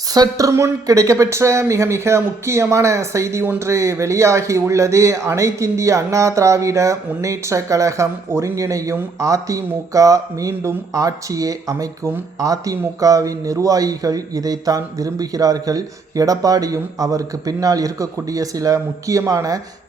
சற்று முன் கிடைக்கப்பெற்ற மிக மிக முக்கியமான செய்தி ஒன்று வெளியாகி உள்ளது. அனைத்திந்திய அண்ணா திராவிட முன்னேற்ற கழகம் ஒருங்கிணையும் அதிமுக மீண்டும் ஆட்சியை அமைக்கும். அதிமுகவின் நிர்வாகிகள் இதைத்தான் விரும்புகிறார்கள். எடப்பாடியும் அவருக்கு பின்னால் இருக்கக்கூடிய சில முக்கியமான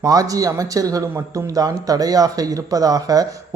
மாஜி அமைச்சர்களும் மட்டும்தான் தடையாக இருப்பதாக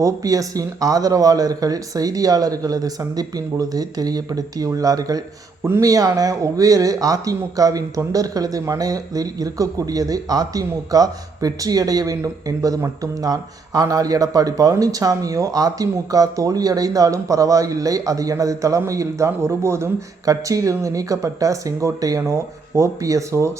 ஓபிஎஸ்ஸின் ஆதரவாளர்கள் செய்தியாளர்களது சந்திப்பின் பொழுது தெரியப்படுத்தியுள்ளார்கள். உண்மையான ஒவ்வேறு அதிமுகவின் தொண்டர்களது மனதில் இருக்கக்கூடியது அதிமுக வெற்றியடைய வேண்டும் என்பது மட்டும்தான். ஆனால் எடப்பாடி பழனிசாமியோ அதிமுக தோல்வியடைந்தாலும் பரவாயில்லை. அது எனது தலைமையில்தான் ஒருபோதும் கட்சியிலிருந்து நீக்கப்பட்ட செங்கோட்டையனோ ஓபிஎஸோ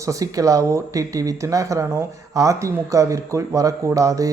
சசிகலாவோ டிடிவி தினகரனோ அதிமுகவிற்குள் வரக்கூடாது.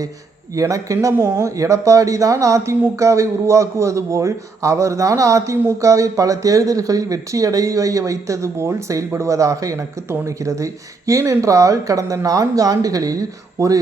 எனக்கென்னமோ எடப்பாடி தான் அதிமுகவை உருவாக்குவது போல் அவர்தான் அதிமுகவை பல தேர்தல்களில் வெற்றியடைய வைத்தது போல் செயல்படுவதாக எனக்கு தோணுகிறது. ஏனென்றால் கடந்த நான்கு ஆண்டுகளில் ஒரு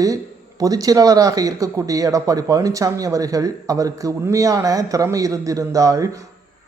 பொதுச்செயலாளராக இருக்கக்கூடிய எடப்பாடி பழனிசாமி அவர்கள் அவருக்கு உண்மையான திறமை இருந்திருந்தால்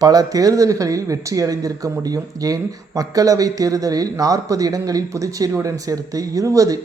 பல தேர்தல்களில் வெற்றியடைந்திருக்க முடியும். ஏன்? மக்களவை தேர்தலில் நாற்பது இடங்களில் புதுச்சேரியுடன் சேர்த்து இருபது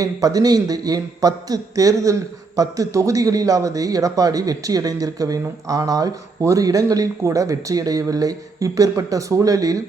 ஏன் பதினைந்து ஏன் பத்து தேர்தல் பத்து தொகுதிகளிலாவது எடப்பாடி வெற்றியடைந்திருக்க வேண்டும். ஆனால் ஒரு இடங்களில் கூட வெற்றியடையவில்லை. இப்பேற்பட்ட சூழலில்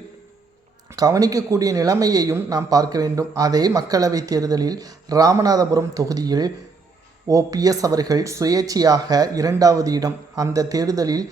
கவனிக்கக்கூடிய நிலைமையையும் நாம் பார்க்க வேண்டும். அதே மக்களவை தேர்தலில் ராமநாதபுரம் தொகுதியில் ஓபிஎஸ் அவர்கள் சுயேட்சையாக இரண்டாவது இடம். அந்த தேர்தலில்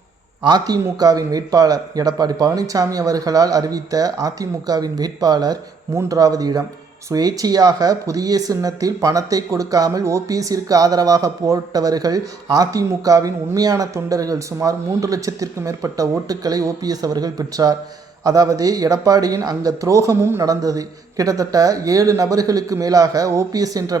அதிமுகவின் வேட்பாளர் எடப்பாடி பழனிசாமி அவர்களால் அறிவித்த அதிமுகவின் வேட்பாளர் மூன்றாவது இடம். சுயேட்சையாக புதிய சின்னத்தில் பணத்தை கொடுக்காமல் ஓபிஎஸ்ஸிற்கு ஆதரவாக போட்டவர்கள் அதிமுகவின் உண்மையான தொண்டர்கள் சுமார் மூன்று லட்சத்திற்கும் மேற்பட்ட ஓட்டுக்களை ஓபிஎஸ் அவர்கள் பெற்றார். அதாவது எடப்பாடியின் அங்க துரோகமும் நடந்தது. கிட்டத்தட்ட ஏழு நபர்களுக்கு மேலாக ஓபிஎஸ் என்ற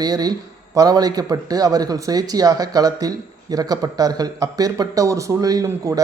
பெயரில் பரவழைக்கப்பட்டு அவர்கள் சுயேட்சையாக களத்தில் இறக்கப்பட்டார்கள். அப்பேற்பட்ட ஒரு சூழலிலும் கூட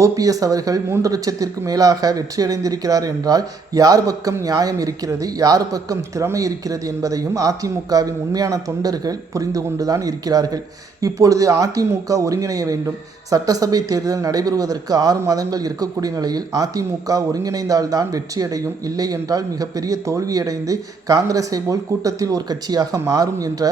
ஓபிஎஸ் அவர்கள் மூன்று லட்சத்திற்கு மேலாக வெற்றியடைந்திருக்கிறார் என்றால் யார் பக்கம் நியாயம் இருக்கிறது யார் பக்கம் திறமை இருக்கிறது என்பதையும் அதிமுகவின் உண்மையான தொண்டர்கள் புரிந்து கொண்டுதான் இருக்கிறார்கள். இப்பொழுது அதிமுக ஒருங்கிணைய வேண்டும். சட்டசபை தேர்தல் நடைபெறுவதற்கு ஆறு மாதங்கள் இருக்கக்கூடிய நிலையில் அதிமுக ஒருங்கிணைந்தால்தான் வெற்றியடையும். இல்லை என்றால் மிகப்பெரிய தோல்வியடைந்து காங்கிரஸை போல் கூட்டத்தில் ஒரு கட்சியாக மாறும் என்ற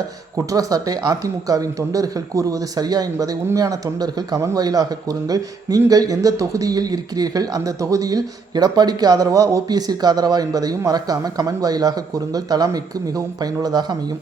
குற்றச்சாட்டை அதிமுகவின் தொண்டர்கள் கூறுவது சரியா என்பதை உண்மையான தொண்டர்கள் கமன் வாயிலாக கூறுங்கள். நீங்கள் எந்த தொகுதியில் இருக்கிறீர்கள்? அந்த தொகுதியில் எடப்பாடிக்கு ஆதரவா ஓபிஎஸ்சிற்கு ஆதரவா என்பதையும் மறக்காமல் கமன் வாயிலாக கூறுங்கள். தலைமைக்கு மிகவும் பயனுள்ளதாக அமையும்.